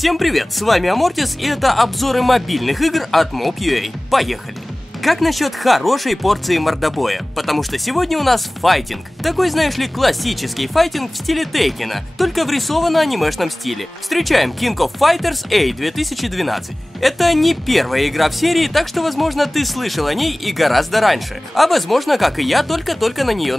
Всем привет, с вами Амортис и это обзоры мобильных игр от Mob.ua. Поехали! Как насчет хорошей порции мордобоя? Потому что сегодня у нас файтинг. Такой, знаешь ли, классический файтинг в стиле Тейкена, только в рисовано-анимешном стиле. Встречаем King of Fighters A 2012. Это не первая игра в серии, так что, возможно, ты слышал о ней и гораздо раньше. А возможно, как и я, только-только на нее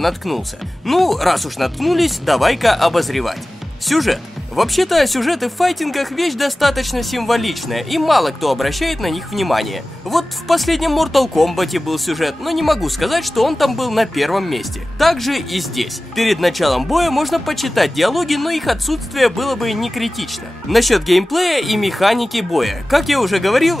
наткнулся. Ну, раз уж наткнулись, давай-ка обозревать. Сюжет. Вообще-то сюжеты в файтингах вещь достаточно символичная, и мало кто обращает на них внимание. Вот в последнем Mortal Kombat был сюжет, но не могу сказать, что он там был на первом месте. Также и здесь. Перед началом боя можно почитать диалоги, но их отсутствие было бы не критично. Насчет геймплея и механики боя. Как я уже говорил,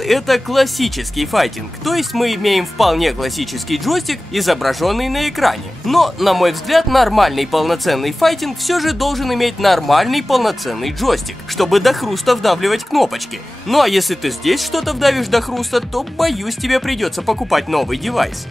это классический файтинг, то есть мы имеем вполне классический джойстик, изображенный на экране. Но, на мой взгляд, нормальный полноценный файтинг все же должен иметь нормальный полноценный полноценный джойстик, чтобы до хруста вдавливать кнопочки. Ну а если ты здесь что-то вдавишь до хруста, то боюсь тебе придется покупать новый девайс.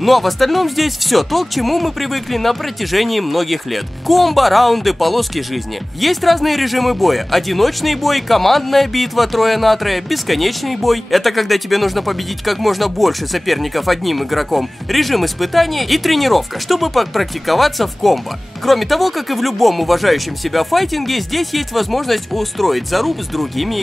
Ну а в остальном здесь все то, к чему мы привыкли на протяжении многих лет. Комбо, раунды, полоски жизни. Есть разные режимы боя. Одиночный бой, командная битва трое на трое, бесконечный бой. Это когда тебе нужно победить как можно больше соперников одним игроком. Режим испытания и тренировка, чтобы попрактиковаться в комбо. Кроме того, как и в любом уважающем себя файтинге, здесь есть возможность устроить заруб с другими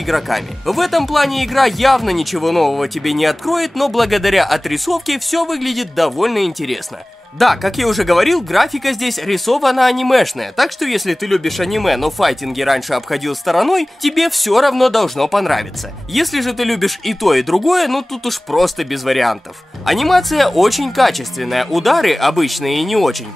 игроками. В этом плане игра явно ничего нового тебе не откроет, но благодаря отрисовке все выглядит довольно довольно интересно. Да, как я уже говорил, графика здесь рисована анимешная, так что если ты любишь аниме, но файтинги раньше обходил стороной, тебе все равно должно понравиться. Если же ты любишь и то, и другое, ну тут уж просто без вариантов. Анимация очень качественная, удары, обычные и не очень,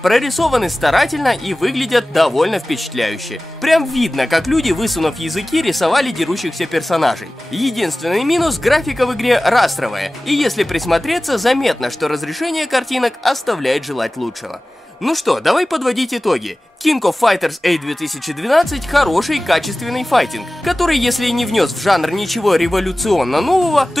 прорисованы старательно и выглядят довольно впечатляюще. Прям видно, как люди, высунув языки, рисовали дерущихся персонажей. Единственный минус, графика в игре растровая, и если присмотреться, заметно, что разрешение картинок оставляет оставляет желать лучшего. Ну что, давай подводить итоги. King of Fighters A 2012 хороший качественный файтинг, который если не внес в жанр ничего революционно нового, то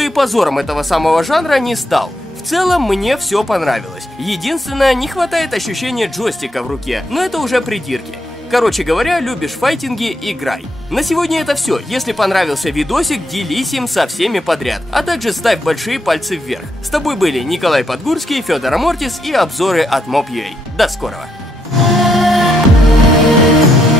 и позором этого самого жанра не стал. В целом мне все понравилось. Единственное, не хватает ощущения джойстика в руке, но это уже придирки. Короче говоря, любишь файтинги, играй. На сегодня это все. Если понравился видосик, делись им со всеми подряд. А также ставь большие пальцы вверх. С тобой были Николай Подгурский, Федор Амортис и обзоры от Mob.ua. До скорого.